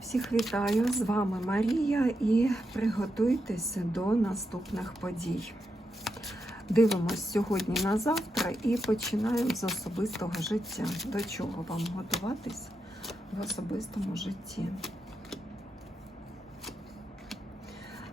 Всіх вітаю! З вами Марія і приготуйтеся до наступних подій. Дивимось сьогодні на завтра і починаємо з особистого життя. До чого вам готуватись в особистому житті?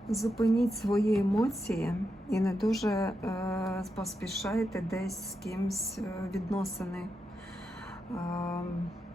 Зупиніть свої емоції і не дуже е, поспішайте десь з кимсь е, відносини. Е,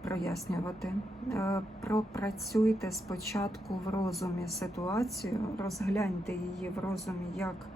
прояснювати. Е, Пропрацюйте спочатку в розумі ситуацію, розгляньте її в розумі, як,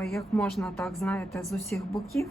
е, як можна так, знаєте, з усіх боків.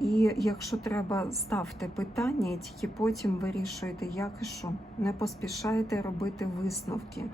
І якщо треба, ставте питання, і тільки потім вирішуйте, як і що. Не поспішайте робити висновки,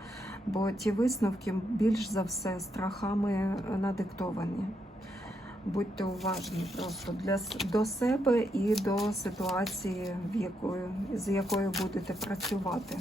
бо ті висновки більш за все страхами надиктовані. Будьте уважні просто для до себе і до ситуації, в якою, з якою будете працювати.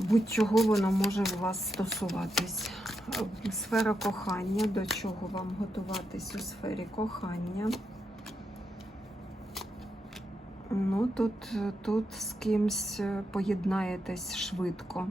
Будь-чого воно може у вас стосуватись. Сфера кохання, до чого вам готуватись у сфері кохання. Ну, тут, тут з кимсь поєднаєтесь швидко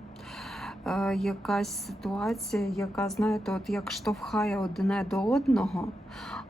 якась ситуація, яка, знаєте, от як штовхає одне до одного,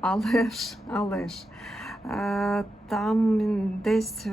але ж, але ж е, там десь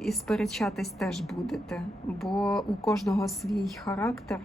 і сперечатись теж будете, бо у кожного свій характер,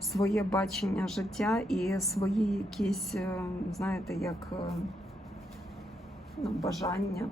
своє бачення життя і свої якісь, е, знаєте, як е, ну, бажання.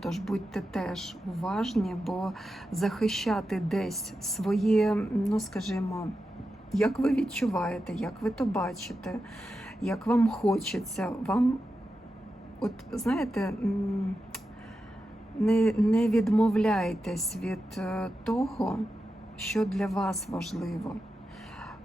Тож будьте теж уважні, бо захищати десь своє, ну скажімо, як ви відчуваєте, як ви то бачите, як вам хочеться, вам, от знаєте, не, не відмовляйтесь від е, того, що для вас важливо.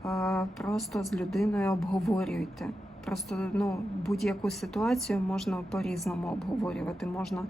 Е, Просто з людиною обговорюйте. Просто ну, будь-яку ситуацію можна по-різному обговорювати. Можна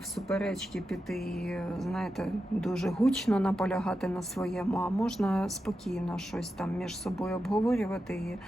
в суперечки піти, знаєте, дуже гучно наполягати на своєму, а можна спокійно щось там між собою обговорювати і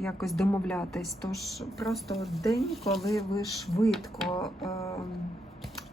якось домовлятись. Тож просто день, коли ви швидко е,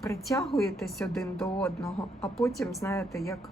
притягуєтесь один до одного, а потім, знаєте, як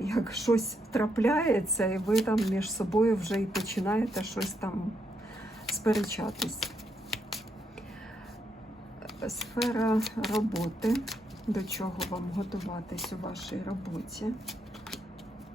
як щось трапляється, і ви там між собою вже і починаєте щось там сперечатись. Сфера роботи. До чого вам готуватись у вашій роботі?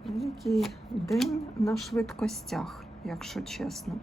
Який день на швидкостях, якщо чесно.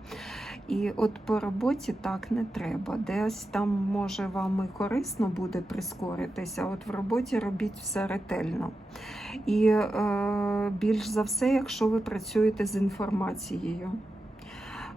І от по роботі так не треба. Десь там може вам і корисно буде прискоритися, а от в роботі робіть все ретельно. І е, більш за все, якщо ви працюєте з інформацією.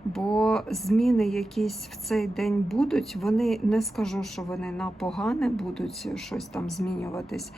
Бо зміни якісь в цей день будуть, вони не скажу, що вони на погане будуть щось там змінюватись.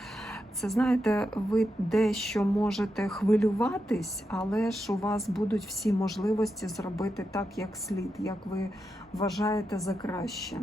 Це знаєте, ви дещо можете хвилюватись, але ж у вас будуть всі можливості зробити так, як слід, як ви вважаєте за краще.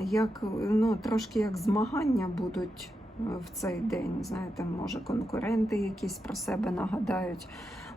Як, ну, трошки як змагання будуть е, в цей день. Знаєте, може конкуренти якісь про себе нагадають.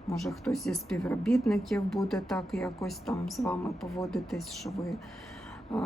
Може, хтось зі співробітників буде так якось там з вами поводитись, що ви е,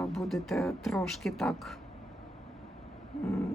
будете трошки так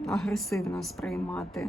агресивно сприймати.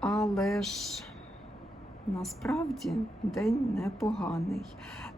Але ж насправді день непоганий.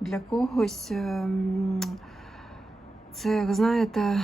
Для когось ем, це, знаєте,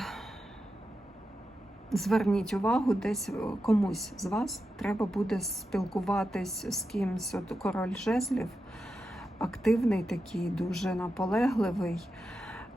Зверніть увагу, десь е, комусь з вас треба буде спілкуватись з кимсь. От король жезлів, активний такий, дуже наполегливий,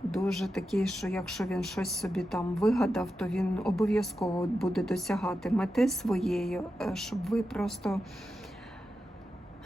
дуже такий, що якщо він щось собі там вигадав, то він обов'язково буде досягати мети своєї, е, щоб ви просто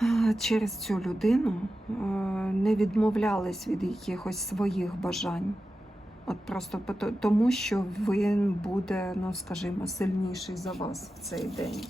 е, через цю людину не відмовлялись від якихось своїх бажань. От просто тому, що він буде, ну скажімо, сильніший за вас в цей день.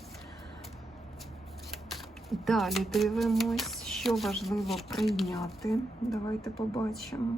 Далі дивимось, що важливо прийняти. Давайте побачимо,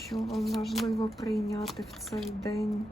що вам важливо прийняти в цей день.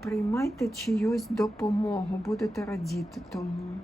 Приймайте чиюсь допомогу, будете радіти тому.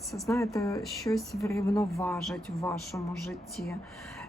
Це, знаєте, щось врівноважить в вашому житті,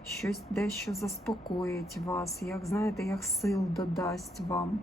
щось дещо заспокоїть вас, як знаєте, як сил додасть вам.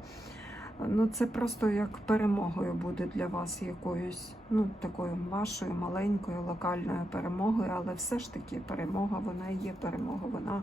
Ну, це просто як перемогою буде для вас якоюсь, ну, такою вашою маленькою локальною перемогою, але все ж таки перемога, вона є перемога, вона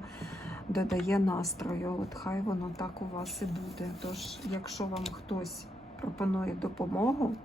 додає настрою. От хай воно так у вас і буде. Тож, якщо вам хтось пропонує допомогу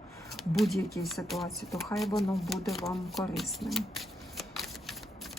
будь-якій ситуації, то хай воно буде вам корисним.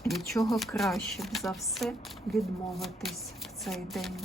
Від чого краще б за все відмовитись в цей день?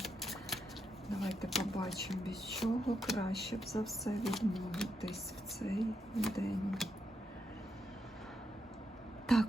Давайте побачимо, від чого краще б за все відмовитись в цей день.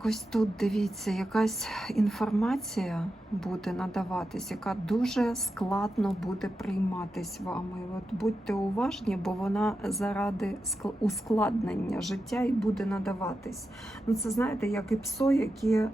Ось тут дивіться, якась інформація буде надаватись, яка дуже складно буде прийматись вами. От будьте уважні, бо вона заради ускладнення життя і буде надаватись. Ну, це знаєте, як і псо, які е,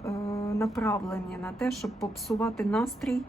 направлені на те, щоб попсувати настрій,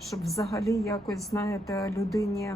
щоб взагалі якось, знаєте, людині.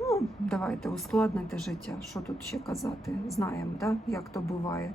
Ну, давайте ускладнити життя. Що тут ще казати? Знаємо, да? як то буває.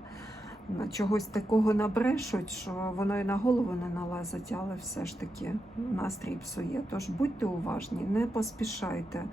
Чогось такого набрешуть, що воно і на голову не налазить, але все ж таки настрій псує. Тож будьте уважні, не поспішайте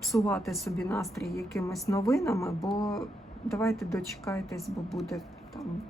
псувати собі настрій якимись новинами, бо давайте дочекайтесь, бо буде там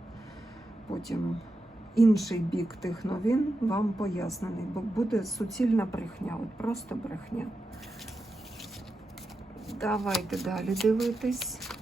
потім інший бік тих новин вам пояснений, бо буде суцільна брехня, от просто брехня. Давайте далі дивитись.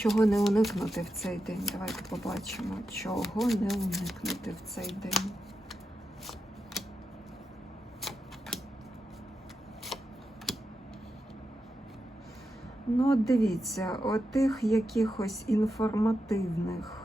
Чого не уникнути в цей день? Давайте побачимо, чого не уникнути в цей день. Ну, от дивіться, отих якихось інформативних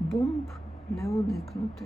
бомб не уникнути.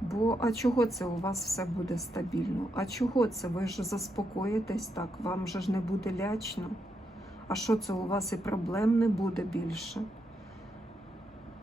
Бо а чого це у вас все буде стабільно? А чого це? Ви ж заспокоїтесь так, вам же ж не буде лячно. А що це у вас і проблем не буде більше?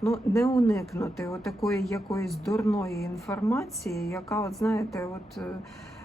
Ну, не уникнути отакої якоїсь дурної інформації, яка, от знаєте, от е,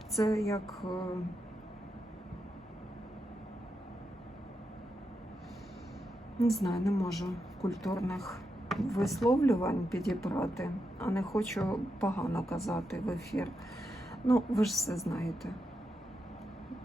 це як. е, Не знаю, не можу культурних висловлювань підібрати, а не хочу погано казати в ефір. Ну, ви ж все знаєте.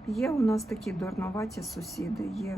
Є у нас такі дурноваті сусіди, є.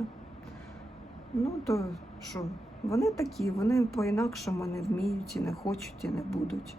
Ну, то що, вони такі, вони по-інакшому не вміють і не хочуть, і не будуть.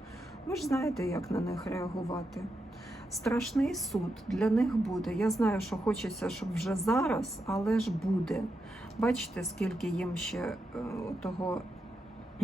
Ви ж знаєте, як на них реагувати. Страшний суд для них буде. Я знаю, що хочеться, щоб вже зараз, але ж буде. Бачите, скільки їм ще е, того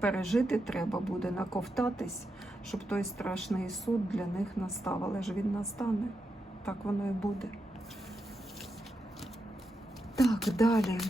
пережити треба буде, наковтатись, щоб той страшний суд для них настав. Але ж він настане. Так воно і буде. Так, далі.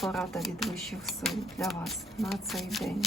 Порада від вищих сил для вас на цей день.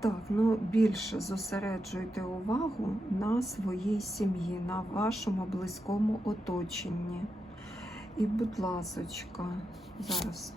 Так, ну більше зосереджуйте увагу на своїй сім'ї, на вашому близькому оточенні. І, будь ласочка, зараз.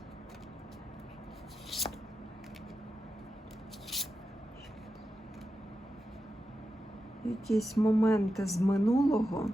Якісь моменти з минулого,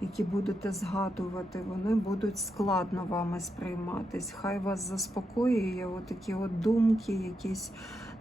які будете згадувати, вони будуть складно вами сприйматись. Хай вас заспокоює отакі от думки, якісь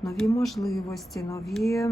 нові можливості, нові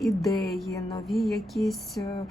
ідеї, нові якісь. е,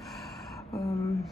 ем,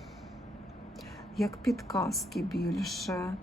як підказки більше, е,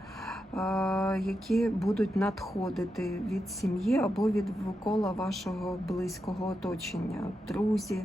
які будуть надходити від сім'ї або від кола вашого близького оточення, друзі,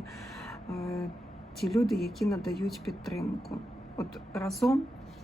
е, ті люди, які надають підтримку. От разом,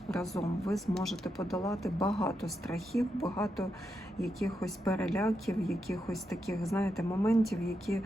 разом ви зможете подолати багато страхів, багато якихось переляків, якихось таких, знаєте, моментів, які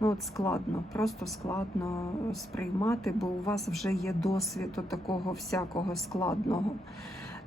ну, от складно, просто складно сприймати, бо у вас вже є досвід такого всякого складного.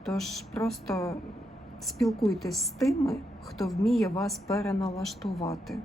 Тож просто спілкуйтесь з тими, хто вміє вас переналаштувати.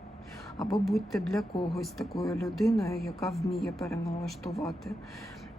Або будьте для когось такою людиною, яка вміє переналаштувати.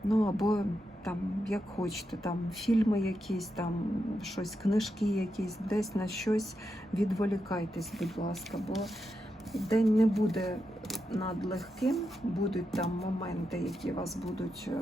Ну або там, як хочете, там фільми якісь, там щось, книжки якісь, десь на щось відволікайтесь, будь ласка, бо день не буде надлегким, будуть там моменти, які вас будуть е,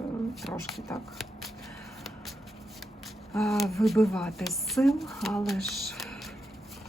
трошки так е, вибивати з сил, але ж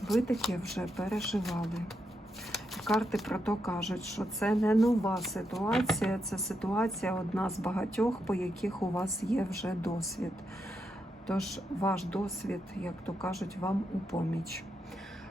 ви таке вже переживали. Карти про то кажуть, що це не нова ситуація, це ситуація одна з багатьох, по яких у вас є вже досвід. Тож ваш досвід, як то кажуть, вам у поміч.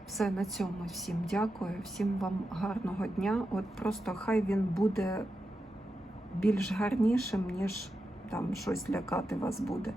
Все на цьому всім дякую, всім вам гарного дня. От просто хай він буде більш гарнішим, ніж там щось лякати вас буде.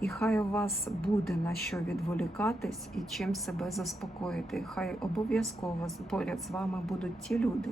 І хай у вас буде на що відволікатись і чим себе заспокоїти. Хай обов'язково поряд з вами будуть ті люди,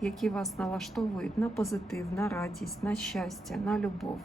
які вас налаштовують на позитив, на радість, на щастя, на любов.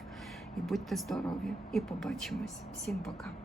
І будьте здорові! І побачимось. Всім пока!